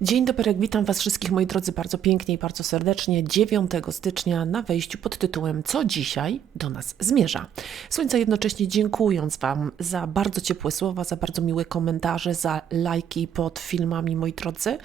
Dzień dobry, witam Was wszystkich moi drodzy bardzo pięknie i bardzo serdecznie 9 stycznia na wejściu pod tytułem Co dzisiaj do nas zmierza. Słońce jednocześnie dziękując Wam za bardzo ciepłe słowa, za bardzo miłe komentarze, za lajki pod filmami moi drodzy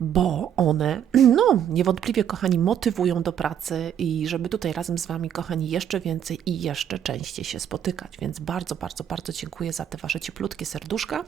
bo one, no, niewątpliwie, kochani, motywują do pracy i żeby tutaj razem z Wami, kochani, jeszcze więcej i jeszcze częściej się spotykać. Więc bardzo, bardzo, bardzo dziękuję za te Wasze cieplutkie serduszka.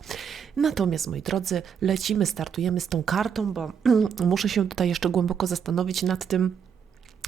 Natomiast, moi drodzy, lecimy, startujemy z tą kartą, bo muszę się tutaj jeszcze głęboko zastanowić nad tym,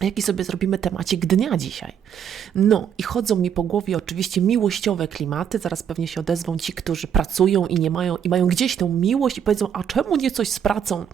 jaki sobie zrobimy temacik dnia dzisiaj. No i chodzą mi po głowie oczywiście miłościowe klimaty, zaraz pewnie się odezwą ci, którzy pracują i nie mają, i mają gdzieś tę miłość i powiedzą, a czemu nie coś z pracą?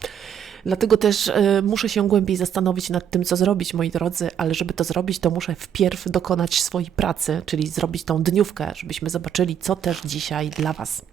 Dlatego też y, muszę się głębiej zastanowić nad tym, co zrobić, moi drodzy, ale żeby to zrobić, to muszę wpierw dokonać swojej pracy, czyli zrobić tą dniówkę, żebyśmy zobaczyli, co też dzisiaj dla Was.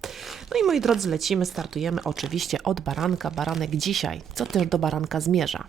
No i moi drodzy, lecimy, startujemy oczywiście od baranka. Baranek dzisiaj, co też do baranka zmierza.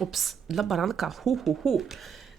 Ups, dla baranka, hu, hu, hu.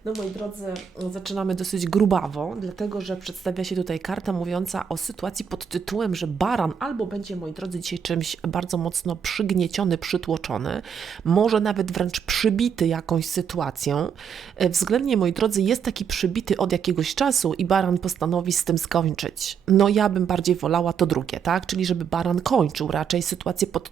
No moi drodzy, zaczynamy dosyć grubawo, dlatego że przedstawia się tutaj karta mówiąca o sytuacji pod tytułem, że baran albo będzie, moi drodzy, dzisiaj czymś bardzo mocno przygnieciony, przytłoczony, może nawet wręcz przybity jakąś sytuacją. E, Względnie, moi drodzy, jest taki przybity od jakiegoś czasu i baran postanowi z tym skończyć. No ja bym bardziej wolała to drugie, tak? Czyli żeby baran kończył raczej sytuację pod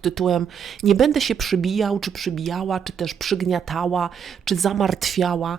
tytułem nie będę się przybijał, czy przybijała, czy też przygniatała, czy zamartwiała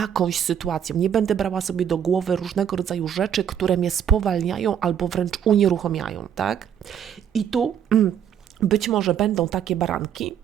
jakąś sytuacją. Nie będę brała sobie do głowy różnego rodzaju rzeczy, które mnie spowalniają albo wręcz unieruchomiają, tak? I tu być może będą takie baranki,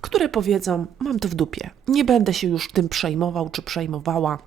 które powiedzą: Mam to w dupie, nie będę się już tym przejmował czy przejmowała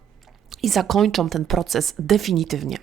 i zakończą ten proces definitywnie.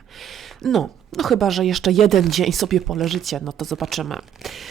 No, no chyba, że jeszcze jeden dzień sobie poleżycie, no to zobaczymy.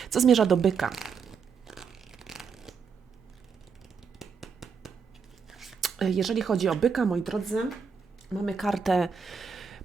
Co zmierza do byka? Jeżeli chodzi o byka, moi drodzy, mamy kartę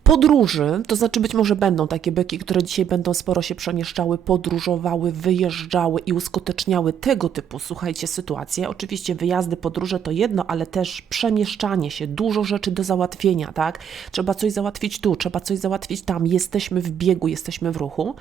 podróży, to znaczy być może będą takie byki, które dzisiaj będą sporo się przemieszczały, podróżowały, wyjeżdżały i uskuteczniały tego typu, słuchajcie, sytuacje. Oczywiście wyjazdy, podróże to jedno, ale też przemieszczanie się, dużo rzeczy do załatwienia, tak? Trzeba coś załatwić tu, trzeba coś załatwić tam, jesteśmy w biegu, jesteśmy w ruchu,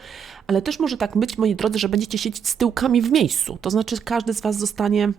ale też może tak być, moi drodzy, że będziecie siedzieć z tyłkami w miejscu, to znaczy każdy z Was zostanie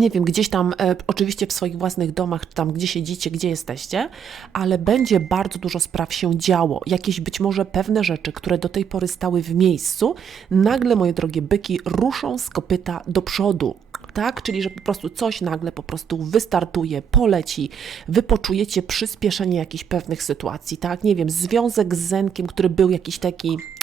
nie wiem, gdzieś tam, e, oczywiście w swoich własnych domach, czy tam gdzie siedzicie, gdzie jesteście, ale będzie bardzo dużo spraw się działo. Jakieś być może pewne rzeczy, które do tej pory stały w miejscu, nagle, moje drogie byki, ruszą z kopyta do przodu. Tak? Czyli, że po prostu coś nagle po prostu wystartuje, poleci, wy poczujecie przyspieszenie jakichś pewnych sytuacji, tak? Nie wiem, związek z Zenkiem, który był jakiś taki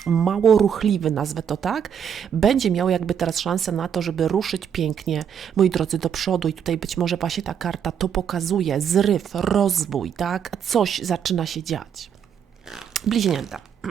mało ruchliwy, nazwę to tak, będzie miał jakby teraz szansę na to, żeby ruszyć pięknie, moi drodzy, do przodu i tutaj być może właśnie ta karta to pokazuje, zryw, rozwój, tak, coś zaczyna się dziać. Bliźnięta.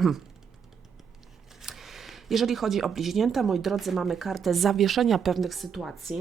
Jeżeli chodzi o bliźnięta, moi drodzy, mamy kartę zawieszenia pewnych sytuacji.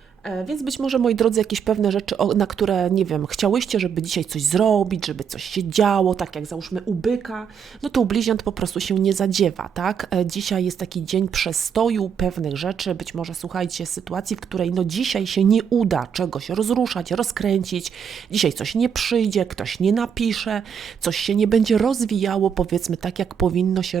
E, Więc być może, moi drodzy, jakieś pewne rzeczy, na które, nie wiem, chciałyście, żeby dzisiaj coś zrobić, żeby coś się działo, tak jak załóżmy u byka, no to u bliźniąt po prostu się nie zadziewa, tak? E, Dzisiaj jest taki dzień przestoju pewnych rzeczy, być może, słuchajcie, sytuacji, w której no dzisiaj się nie uda czegoś rozruszać, rozkręcić, dzisiaj coś nie przyjdzie, ktoś nie napisze, coś się nie będzie rozwijało, powiedzmy, tak jak powinno się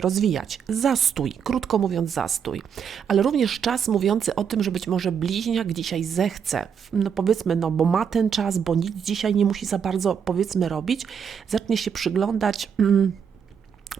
rozwijać. Zastój, krótko mówiąc, zastój. Ale również czas mówiący o tym, że być może bliźniak dzisiaj zechce, no powiedzmy, no bo ma ten czas, bo nic dzisiaj nie musi za bardzo, powiedzmy, robić, zacznie się przyglądać. Mm,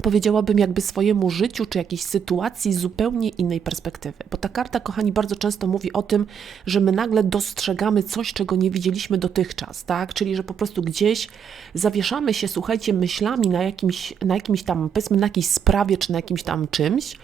powiedziałabym, jakby swojemu życiu czy jakiejś sytuacji z zupełnie innej perspektywy. Bo ta karta, kochani, bardzo często mówi o tym, że my nagle dostrzegamy coś, czego nie widzieliśmy dotychczas, tak? Czyli, że po prostu gdzieś zawieszamy się, słuchajcie, myślami na jakimś, na jakimś tam, powiedzmy, na jakiejś sprawie czy na jakimś tam czymś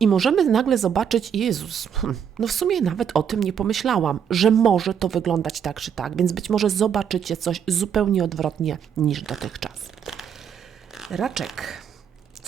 i możemy nagle zobaczyć, Jezus, hm, no w sumie nawet o tym nie pomyślałam, że może to wyglądać tak czy tak, więc być może zobaczycie coś zupełnie odwrotnie niż dotychczas. Raczek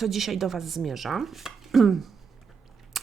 co dzisiaj do Was zmierza.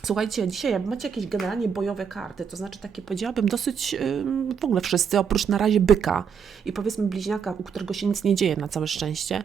Słuchajcie, dzisiaj macie jakieś generalnie bojowe karty, to znaczy takie powiedziałabym dosyć w ogóle wszyscy, oprócz na razie byka i powiedzmy bliźniaka, u którego się nic nie dzieje na całe szczęście,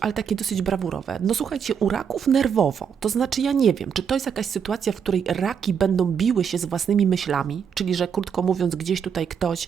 ale takie dosyć brawurowe. No słuchajcie, u raków nerwowo, to znaczy ja nie wiem, czy to jest jakaś sytuacja, w której raki będą biły się z własnymi myślami, czyli że krótko mówiąc gdzieś tutaj ktoś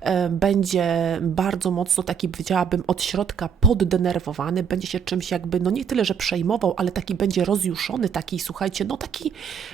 e, będzie bardzo mocno taki, powiedziałabym, od środka poddenerwowany, będzie się czymś jakby, no nie tyle, że przejmował, ale taki będzie rozjuszony, taki, słuchajcie, no taki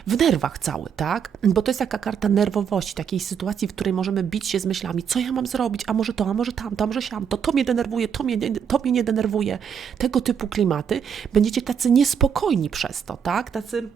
w nerwach cały, tak? Bo to jest taka karta nerwowości, takiej sytuacji, w której możemy bić się z myślami, co ja mam zrobić, a może to, a może tamto, a może siam, to, to mnie denerwuje, to mnie, to mnie nie denerwuje. Tego typu klimaty. Będziecie tacy niespokojni przez to, tak? Tacy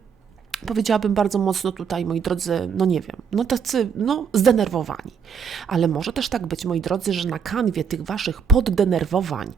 powiedziałabym bardzo mocno tutaj, moi drodzy, no nie wiem, no tacy, no zdenerwowani. Ale może też tak być, moi drodzy, że na kanwie tych waszych poddenerwowań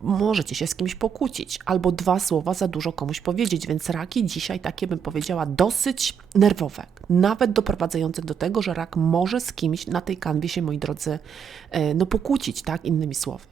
możecie się z kimś pokłócić, albo dwa słowa za dużo komuś powiedzieć, więc raki dzisiaj takie bym powiedziała dosyć nerwowe, nawet doprowadzające do tego, że rak może z kimś na tej kanwie się, moi drodzy, e, no pokłócić, tak, innymi słowy.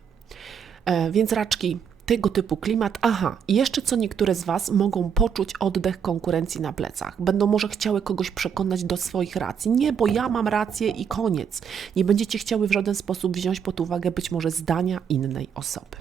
E, więc raczki, tego typu klimat. Aha, jeszcze co niektóre z Was mogą poczuć oddech konkurencji na plecach. Będą może chciały kogoś przekonać do swoich racji. Nie, bo ja mam rację i koniec. Nie będziecie chciały w żaden sposób wziąć pod uwagę być może zdania innej osoby.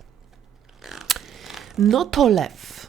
No to lew.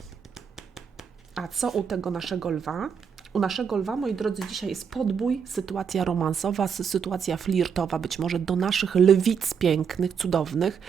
A co u tego naszego lwa? U naszego lwa, moi drodzy, dzisiaj jest podbój, sytuacja romansowa, sytuacja flirtowa, być może do naszych lwic pięknych, cudownych.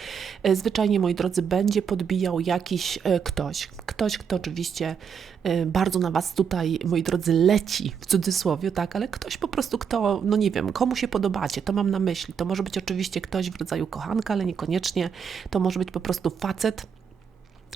E, zwyczajnie, moi drodzy, będzie podbijał jakiś e, ktoś. Ktoś, kto oczywiście e, bardzo na Was tutaj, moi drodzy, leci, w cudzysłowie, tak, ale ktoś po prostu, kto, no nie wiem, komu się podobacie, to mam na myśli. To może być oczywiście ktoś w rodzaju kochanka, ale niekoniecznie. To może być po prostu facet,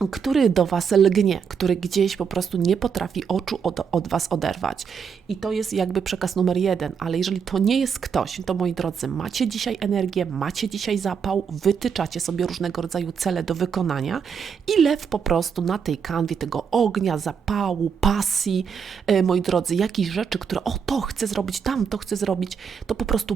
który do Was lgnie, który gdzieś po prostu nie potrafi oczu od, od Was oderwać. I to jest jakby przekaz numer jeden, ale jeżeli to nie jest ktoś, to moi drodzy, macie dzisiaj energię, macie dzisiaj zapał, wytyczacie sobie różnego rodzaju cele do wykonania i lew po prostu na tej kanwie tego ognia, zapału, pasji, e, moi drodzy, jakichś rzeczy, które o to chcę zrobić, tam to chcę zrobić, to po prostu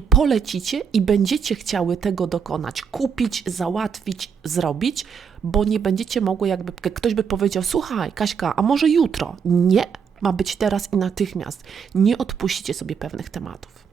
polecicie i będziecie chciały tego dokonać, kupić, załatwić, zrobić, bo nie będziecie mogły, jakby ktoś by powiedział: Słuchaj, Kaśka, a może jutro? Nie, ma być teraz i natychmiast. Nie odpuścicie sobie pewnych tematów.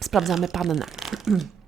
Sprawdzamy pannę.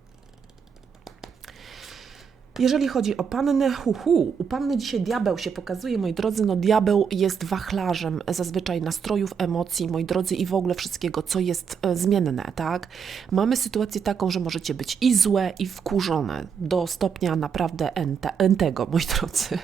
Jeżeli chodzi o pannę, hu, hu, u panny dzisiaj diabeł się pokazuje, moi drodzy, no diabeł jest wachlarzem zazwyczaj nastrojów, emocji, moi drodzy, i w ogóle wszystkiego, co jest e, zmienne, tak? Mamy sytuację taką, że możecie być i złe, i wkurzone do stopnia naprawdę ente, entego, moi drodzy.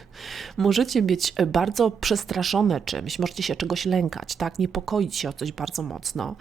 Możecie być bardzo przestraszone czymś, możecie się czegoś lękać, tak? Niepokoić się o coś bardzo mocno.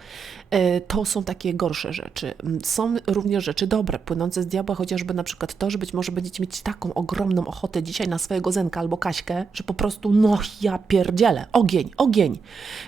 E, to są takie gorsze rzeczy. Są również rzeczy dobre, płynące z diabła, chociażby na przykład to, że być może będziecie mieć taką ogromną ochotę dzisiaj na swojego Zenka albo Kaśkę, że po prostu no ja pierdzielę, ogień, ogień.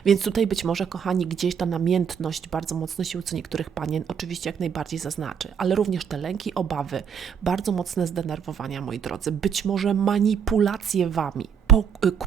Więc tutaj być może, kochani, gdzieś ta namiętność bardzo mocno się u niektórych panien oczywiście jak najbardziej zaznaczy, ale również te lęki, obawy, bardzo mocne zdenerwowania, moi drodzy, być może manipulacje wami,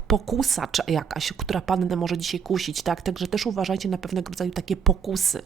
pokusa jakaś, która pannę może dzisiaj kusić, tak? Także też uważajcie na pewnego rodzaju takie pokusy.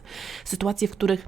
Sytuacje, w których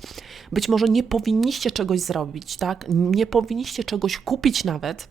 być może nie powinniście czegoś zrobić, tak? Nie powinniście czegoś kupić nawet,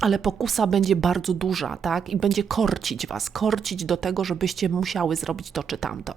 ale pokusa będzie bardzo duża, tak? I będzie korcić Was, korcić do tego, żebyście musiały zrobić to czy tamto.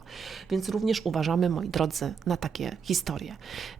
Więc również uważamy, moi drodzy, na takie historie.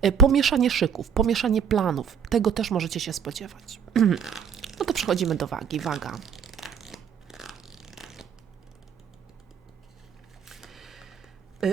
Y, pomieszanie szyków, pomieszanie planów, tego też możecie się spodziewać. No to przechodzimy do wagi. Waga.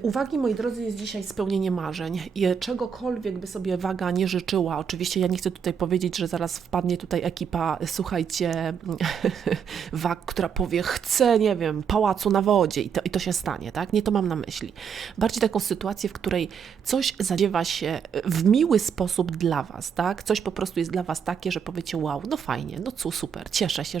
Uwagi, moi drodzy, jest dzisiaj spełnienie marzeń. I czegokolwiek by sobie waga nie życzyła. Oczywiście ja nie chcę tutaj powiedzieć, że zaraz wpadnie tutaj ekipa, słuchajcie, wag, która powie, chcę, nie wiem, pałacu na wodzie i to, i to się stanie, tak? Nie to mam na myśli. Bardziej taką sytuację, w której coś zadziewa się w miły sposób dla Was, tak? Coś po prostu jest dla Was takie, że powiecie, wow, no fajnie, no co, super, cieszę się,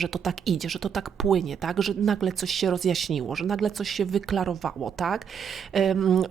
że to tak idzie, że to tak płynie, tak? Że nagle coś się rozjaśniło, że nagle coś się wyklarowało, tak?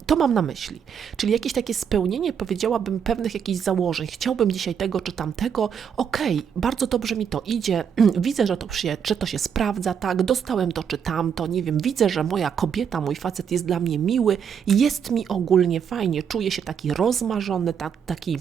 To mam na myśli. Czyli jakieś takie spełnienie, powiedziałabym, pewnych jakichś założeń. Chciałbym dzisiaj tego czy tamtego. Okej, okay, bardzo dobrze mi to idzie. Widzę, że to, się, że to się sprawdza, tak. Dostałem to czy tamto. Nie wiem, widzę, że moja kobieta, mój facet jest dla mnie miły. Jest mi ogólnie fajnie. Czuję się taki rozmarzony, tak, taki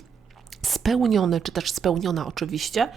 spełniony, czy też spełniona oczywiście,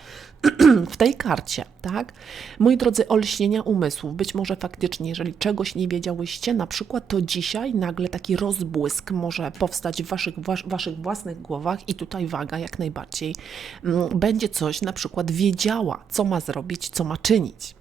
w tej karcie, tak? Moi drodzy, olśnienia umysłów. Być może faktycznie, jeżeli czegoś nie wiedziałyście, na przykład to dzisiaj nagle taki rozbłysk może powstać w waszych, waszych własnych głowach i tutaj waga jak najbardziej mm, będzie coś na przykład wiedziała, co ma zrobić, co ma czynić.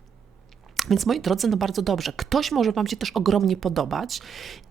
Więc moi drodzy, no bardzo dobrze. Ktoś może Wam się też ogromnie podobać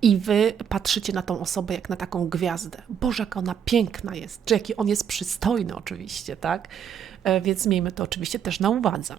i Wy patrzycie na tą osobę jak na taką gwiazdę. Boże, jak ona piękna jest, czy jaki on jest przystojny oczywiście, tak? E, więc miejmy to oczywiście też na uwadze.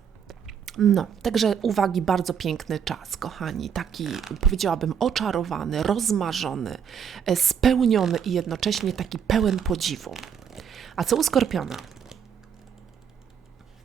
No, także uwagi, bardzo piękny czas, kochani. Taki, powiedziałabym, oczarowany, rozmarzony, e, spełniony i jednocześnie taki pełen podziwu. A co u skorpiona?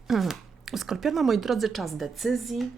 U skorpiona, moi drodzy, czas decyzji,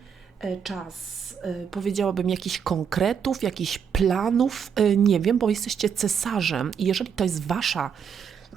czas, e, powiedziałabym, jakichś konkretów, jakichś planów. e, Nie wiem, bo jesteście cesarzem i jeżeli to jest wasza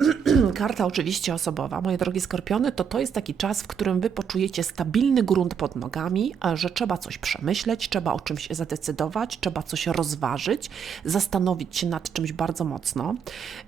karta oczywiście osobowa, moje drogie skorpiony, to to jest taki czas, w którym wy poczujecie stabilny grunt pod nogami, że trzeba coś przemyśleć, trzeba o czymś zadecydować, trzeba coś rozważyć, zastanowić się nad czymś bardzo mocno,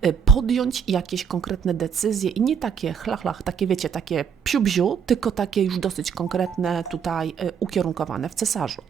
y, podjąć jakieś konkretne decyzje i nie takie chlach, takie wiecie, takie psiu tylko takie już dosyć konkretne tutaj y, ukierunkowane w cesarzu.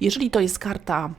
Jeżeli to jest karta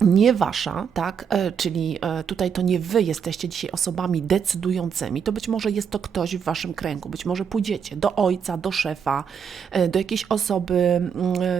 nie wasza, tak, e, czyli e, tutaj to nie wy jesteście dzisiaj osobami decydującymi, to być może jest to ktoś w waszym kręgu, być może pójdziecie do ojca, do szefa, e, do jakiejś osoby mm,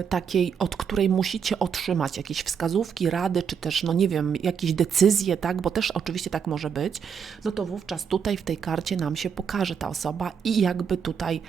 takiej, od której musicie otrzymać jakieś wskazówki, rady, czy też, no nie wiem, jakieś decyzje, tak, bo też oczywiście tak może być, no to wówczas tutaj w tej karcie nam się pokaże ta osoba i jakby tutaj,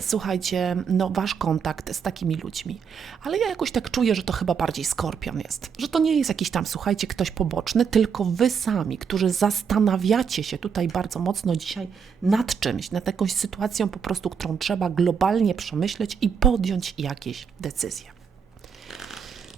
słuchajcie, no wasz kontakt z takimi ludźmi. Ale ja jakoś tak czuję, że to chyba bardziej skorpion jest, że to nie jest jakiś tam, słuchajcie, ktoś poboczny, tylko wy sami, którzy zastanawiacie się tutaj bardzo mocno dzisiaj nad czymś, nad jakąś sytuacją po prostu, którą trzeba globalnie przemyśleć i podjąć jakieś decyzje.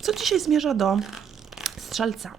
Co dzisiaj zmierza do strzelca?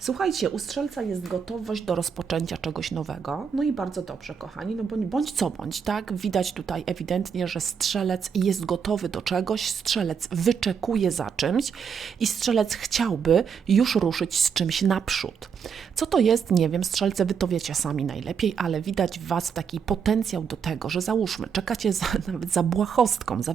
Słuchajcie, u strzelca jest gotowość do rozpoczęcia czegoś nowego. No i bardzo dobrze, kochani, no bądź, bądź co bądź, tak? Widać tutaj ewidentnie, że strzelec jest gotowy do czegoś, strzelec wyczekuje za czymś i strzelec chciałby już ruszyć z czymś naprzód. Co to jest? Nie wiem, strzelce wy to wiecie sami najlepiej, ale widać w was taki potencjał do tego, że załóżmy, czekacie za, nawet za błahostką, za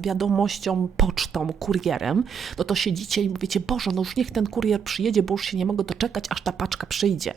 wiadomością, pocztą, kurierem, no to siedzicie i mówicie, Boże, no już niech ten kurier przyjedzie, bo już się nie mogę doczekać, aż ta paczka przyjdzie.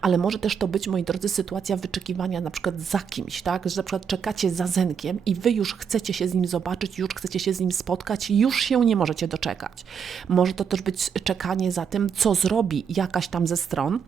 Ale może też to być, moi drodzy, sytuacja wyczekiwania na przykład za kimś, tak? Że na przykład czekacie za Zenkiem i wy już chcecie się z nim zobaczyć, już chcecie się z nim spotkać, już się nie możecie doczekać. Może to też być czekanie za tym, co zrobi jakaś tam ze stron,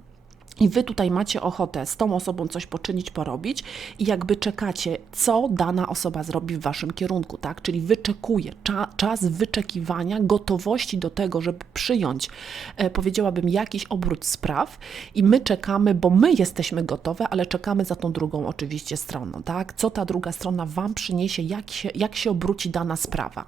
i wy tutaj macie ochotę z tą osobą coś poczynić, porobić i jakby czekacie, co dana osoba zrobi w waszym kierunku, tak? Czyli wyczekuje, cza, czas wyczekiwania, gotowości do tego, żeby przyjąć, e, powiedziałabym, jakiś obrót spraw i my czekamy, bo my jesteśmy gotowe, ale czekamy za tą drugą oczywiście stroną, tak? Co ta druga strona wam przyniesie, jak się, jak się obróci dana sprawa.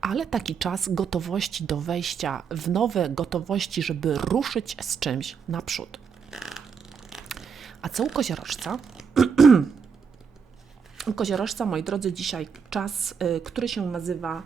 Ale taki czas gotowości do wejścia w nowe gotowości, żeby ruszyć z czymś naprzód. A co u koziorożca? u koziorożca, moi drodzy, dzisiaj czas, y, który się nazywa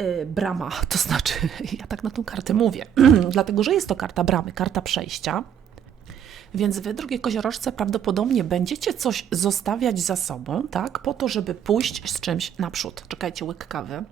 y, brama, to znaczy, ja tak na tą kartę mówię, dlatego że jest to karta bramy, karta przejścia. Więc wy, drugie koziorożce, prawdopodobnie będziecie coś zostawiać za sobą, tak, po to, żeby pójść z czymś naprzód. Czekajcie, łyk kawy.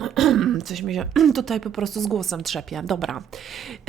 Coś mi się tutaj po prostu z głosem trzepie. Dobra.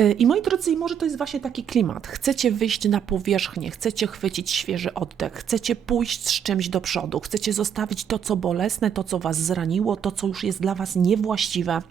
Y, I moi drodzy, może to jest właśnie taki klimat. Chcecie wyjść na powierzchnię, chcecie chwycić świeży oddech, chcecie pójść z czymś do przodu, chcecie zostawić to, co bolesne, to, co was zraniło, to, co już jest dla was niewłaściwe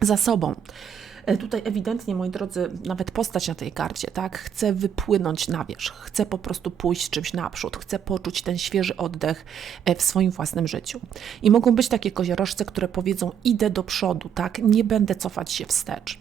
za sobą. E, Tutaj ewidentnie, moi drodzy, nawet postać na tej karcie, tak, chce wypłynąć na wierzch, chce po prostu pójść czymś naprzód, chce poczuć ten świeży oddech e, w swoim własnym życiu. I mogą być takie koziorożce, które powiedzą, idę do przodu, tak, nie będę cofać się wstecz.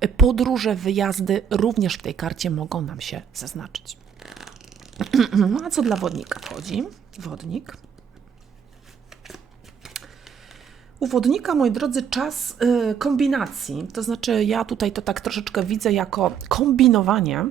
E, Podróże, wyjazdy również w tej karcie mogą nam się zaznaczyć. No a co dla wodnika wchodzi? Wodnik. U wodnika, moi drodzy, czas y, kombinacji. To znaczy, ja tutaj to tak troszeczkę widzę jako kombinowanie,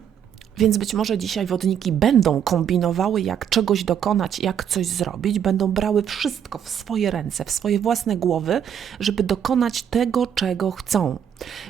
więc być może dzisiaj wodniki będą kombinowały, jak czegoś dokonać, jak coś zrobić, będą brały wszystko w swoje ręce, w swoje własne głowy, żeby dokonać tego, czego chcą.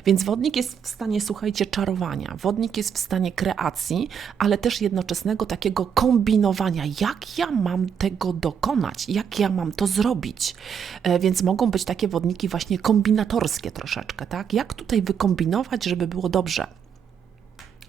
Więc wodnik jest w stanie, słuchajcie, czarowania, wodnik jest w stanie kreacji, ale też jednoczesnego takiego kombinowania, jak ja mam tego dokonać, jak ja mam to zrobić. E, Więc mogą być takie wodniki właśnie kombinatorskie troszeczkę, tak? Jak tutaj wykombinować, żeby było dobrze.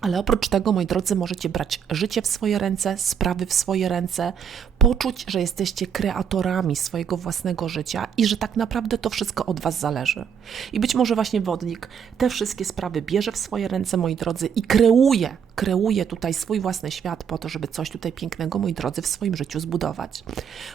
Ale oprócz tego, moi drodzy, możecie brać życie w swoje ręce, sprawy w swoje ręce, poczuć, że jesteście kreatorami swojego własnego życia i że tak naprawdę to wszystko od Was zależy. I być może właśnie wodnik te wszystkie sprawy bierze w swoje ręce, moi drodzy, i kreuje, kreuje tutaj swój własny świat po to, żeby coś tutaj pięknego, moi drodzy, w swoim życiu zbudować.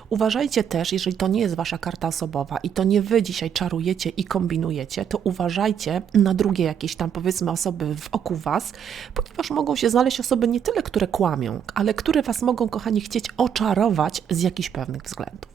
Uważajcie też, jeżeli to nie jest Wasza karta osobowa i to nie Wy dzisiaj czarujecie i kombinujecie, to uważajcie na drugie jakieś tam powiedzmy osoby wokół Was, ponieważ mogą się znaleźć osoby nie tyle, które kłamią, ale które Was mogą, kochani, chcieć oczarować z jakichś pewnych względów.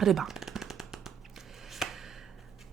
Ryba.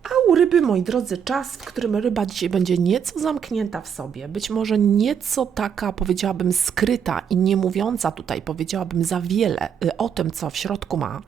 A u ryby, moi drodzy, czas, w którym ryba dzisiaj będzie nieco zamknięta w sobie, być może nieco taka, powiedziałabym, skryta i nie mówiąca tutaj, powiedziałabym, za wiele y, o tym, co w środku ma,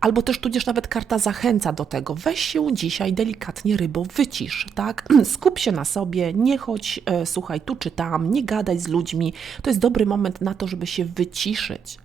albo też tudzież nawet karta zachęca do tego, weź się dzisiaj delikatnie rybo wycisz, tak? Skup się na sobie, nie chodź, e, słuchaj, tu czy tam, nie gadaj z ludźmi. To jest dobry moment na to, żeby się wyciszyć.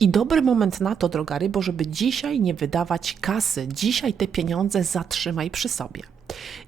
I dobry moment na to, droga rybo, żeby dzisiaj nie wydawać kasy. Dzisiaj te pieniądze zatrzymaj przy sobie.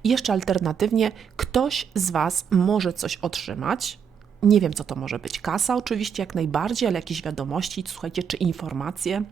I jeszcze alternatywnie, ktoś z Was może coś otrzymać. Nie wiem, co to może być. Kasa, oczywiście, jak najbardziej, ale jakieś wiadomości, słuchajcie, czy informacje.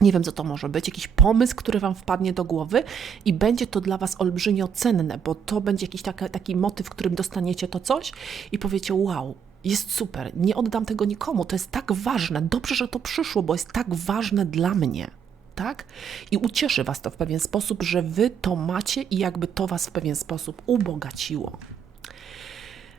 Nie wiem, co to może być, jakiś pomysł, który Wam wpadnie do głowy i będzie to dla Was olbrzymio cenne, bo to będzie jakiś taka, taki motyw, w którym dostaniecie to coś i powiecie: Wow, jest super, nie oddam tego nikomu, to jest tak ważne, dobrze, że to przyszło, bo jest tak ważne dla mnie. Tak? I ucieszy Was to w pewien sposób, że Wy to macie i jakby to Was w pewien sposób ubogaciło.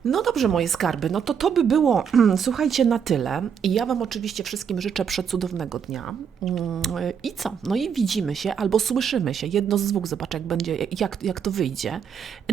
No dobrze, moje skarby, no to to by było, słuchajcie, na tyle. I ja Wam oczywiście wszystkim życzę przecudownego dnia. Mm, I co? No i widzimy się albo słyszymy się, jedno z dwóch, zobacz jak będzie, jak, jak to wyjdzie,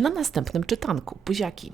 na następnym czytanku. Buziaki.